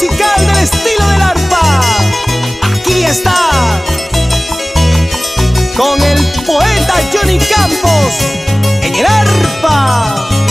musical del estilo del arpa. Aquí está. Con el poeta Johnny Campos en el arpa.